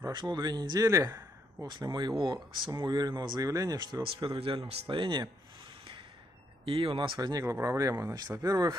Прошло две недели после моего самоуверенного заявления, что велосипед в идеальном состоянии. И у нас возникла проблема. Значит, во-первых,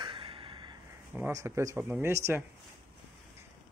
у нас опять в одном месте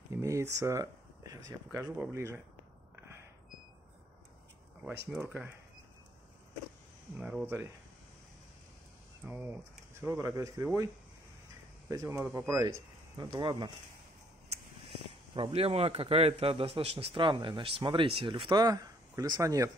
имеется... Сейчас я покажу поближе. Восьмерка на роторе. Вот. То есть ротор опять кривой. Опять его надо поправить. Ну это ладно. Проблема какая-то достаточно странная. Значит, смотрите, люфта колеса нет.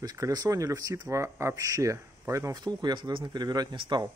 То есть колесо не люфтит вообще. Поэтому втулку я, соответственно, перебирать не стал.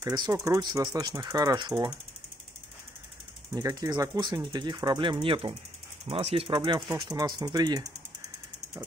Колесо крутится достаточно хорошо. Никаких закусов, никаких проблем нету. У нас есть проблема в том, что у нас внутри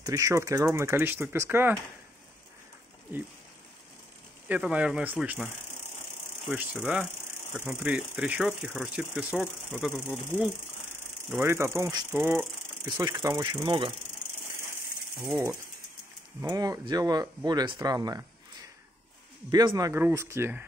трещотки огромное количество песка. И это, наверное, слышно. Слышите, да? Как внутри трещотки хрустит песок. Вот этот вот гул говорит о том, что песочка там очень много. Вот. Но дело более странное. Без нагрузки,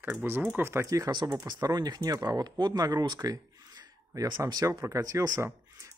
как бы звуков таких особо посторонних нет. А вот под нагрузкой, я сам сел, прокатился,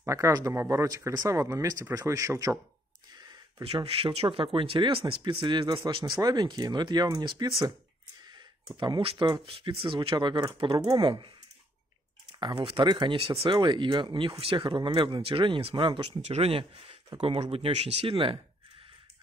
на каждом обороте колеса в одном месте происходит щелчок. Причем щелчок такой интересный, спицы здесь достаточно слабенькие, но это явно не спицы, потому что спицы звучат, во-первых, по-другому, а во-вторых, они все целые, и у них у всех равномерное натяжение, несмотря на то, что натяжение такое может быть не очень сильное.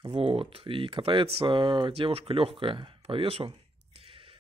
Вот. И катается девушка легкая по весу.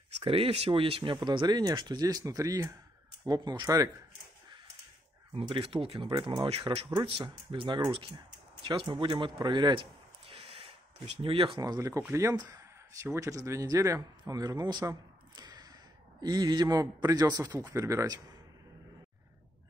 Скорее всего, есть у меня подозрение, что здесь внутри лопнул шарик внутри втулки, но при этом она очень хорошо крутится, без нагрузки. Сейчас мы будем это проверять. То есть не уехал у нас далеко клиент, всего через две недели он вернулся. И, видимо, придется втулку перебирать.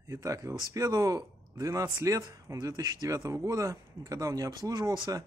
Итак, велосипеду 12 лет, он 2009 года, никогда он не обслуживался,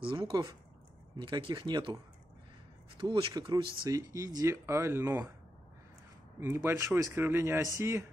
звуков никаких нету. Втулочка крутится идеально. Небольшое искривление оси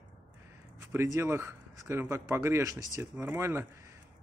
в пределах, скажем так, погрешности, это нормально.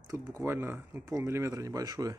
Тут буквально ну, полмиллиметра небольшое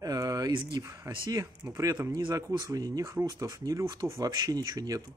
э, изгиб оси, но при этом ни закусываний, ни хрустов, ни люфтов, вообще ничего нету.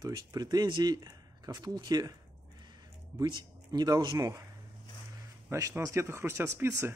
То есть претензий ко втулке быть не должно. Значит, у нас где-то хрустят спицы.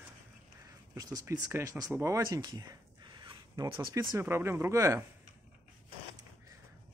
Потому что спицы, конечно, слабоватенькие. Но вот со спицами проблема другая.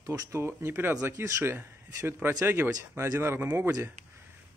То, что не пирят закисшие, все это протягивать на одинарном ободе,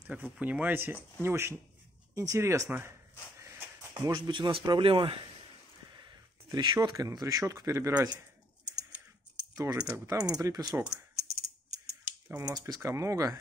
как вы понимаете, не очень интересно. Может быть, у нас проблема с трещоткой, но трещотку перебирать тоже как бы. Там внутри песок. Там у нас песка много.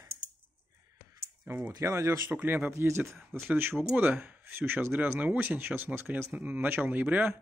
Вот. Я надеюсь, что клиент отъедет до следующего года. Всю сейчас грязную осень. Сейчас у нас конец, начало ноября.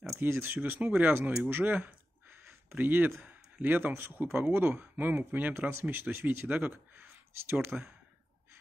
Отъедет всю весну грязную и уже приедет летом в сухую погоду. Мы ему поменяем трансмиссию. То есть, видите, да, как стерто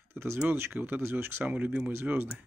вот эта звездочка и вот эта звездочка. Самые любимые звезды.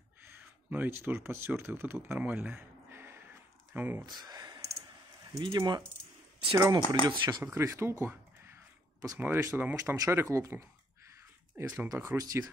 Но эти тоже подстертые. Вот это вот нормальное. Вот. Видимо, все равно придется сейчас открыть втулку посмотреть, что там, может там шарик лопнул, если он так хрустит.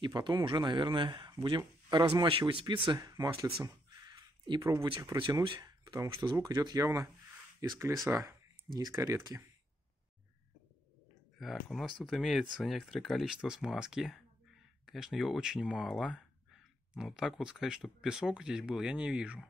И потом уже, наверное, будем размачивать спицы маслицем и пробовать их протянуть, потому что звук идет явно из колеса, не из каретки. Так, у нас тут имеется некоторое количество смазки. Конечно, ее очень мало. Но так вот сказать, что песок здесь был, я не вижу.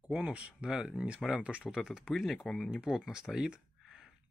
Конус, да, несмотря на то, что вот этот пыльник, он неплотно стоит,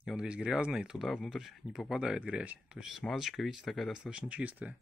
и он весь грязный, туда внутрь не попадает грязь. То есть смазочка, видите, такая достаточно чистая.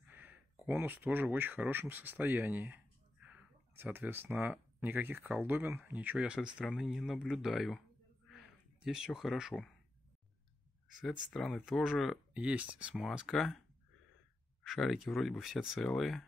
Конус тоже в очень хорошем состоянии. Соответственно, никаких колдобин, ничего я с этой стороны не наблюдаю. Здесь все хорошо. С этой стороны тоже есть смазка. Шарики вроде бы все целые.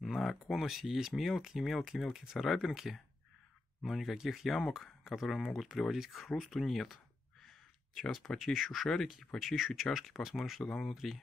На конусе есть мелкие-мелкие-мелкие царапинки, но никаких ямок, которые могут приводить к хрусту, нет. Сейчас почищу шарики, почищу чашки, посмотрим, что там внутри.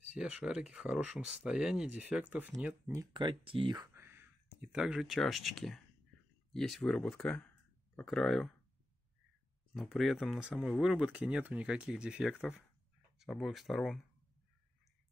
Все шарики в хорошем состоянии, дефектов нет никаких. И также чашечки. Есть выработка по краю. Но при этом на самой выработке нету никаких дефектов с обоих сторон.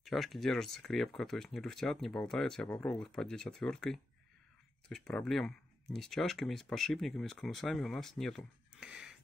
Чашки держатся крепко, то есть не люфтят, не болтаются. Я попробовал их поддеть отверткой. То есть проблем ни с чашками, ни с подшипниками, ни с конусами у нас нету.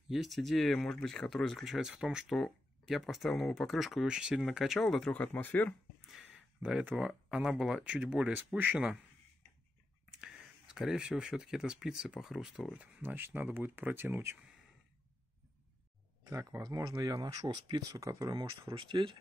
Есть идея, может быть, которая заключается в том, что я поставил новую покрышку и очень сильно накачал до трех атмосфер. До этого она была чуть более спущена. Скорее всего, все-таки это спицы похрустывают. Значит, надо будет протянуть. Так, возможно, я нашел спицу, которая может хрустеть.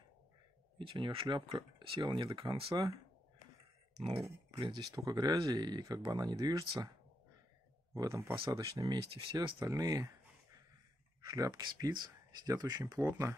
Видите, у нее шляпка села не до конца. Ну, блин, здесь столько грязи, и как бы она не движется в этом посадочном месте. Все остальные шляпки спиц сидят очень плотно.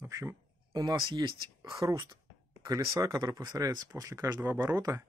В общем, у нас есть хруст колеса, который повторяется после каждого оборота,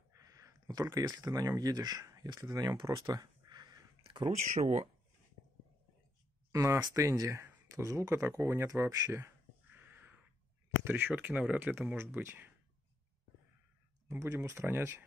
но только если ты на нем едешь. Если ты на нем просто крутишь его на стенде, то звука такого нет вообще. В трещотке навряд ли это может быть. Будем устранять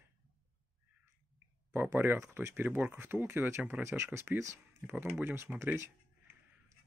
по порядку. То есть переборка втулки, затем протяжка спиц. И потом будем смотреть,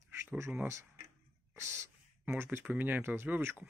что же у нас с... Может быть, поменяем тогда звездочку.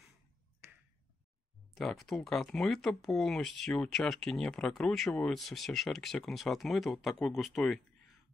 Так, втулка отмыта полностью, чашки не прокручиваются, все шарики секунсы отмыты. Вот такой густой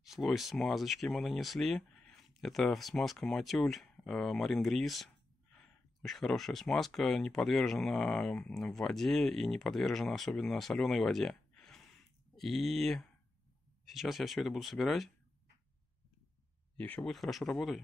слой смазочки мы нанесли. Это смазка Матюль Марин Грис. Очень хорошая смазка, не подвержена воде и не подвержена особенно соленой воде. И сейчас я все это буду собирать, и все будет хорошо работать.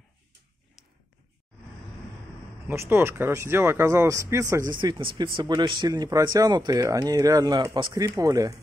Ну что ж, короче, дело оказалось в спицах. Действительно, спицы были очень сильно не протянутые. Они реально поскрипывали.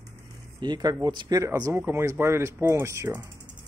И как бы вот теперь от звука мы избавились полностью.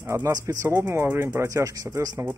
Одна спица лопнула во время протяжки. Соответственно, вот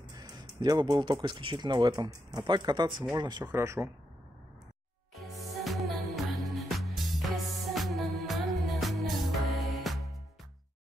дело было только исключительно в этом. А так кататься можно, все хорошо.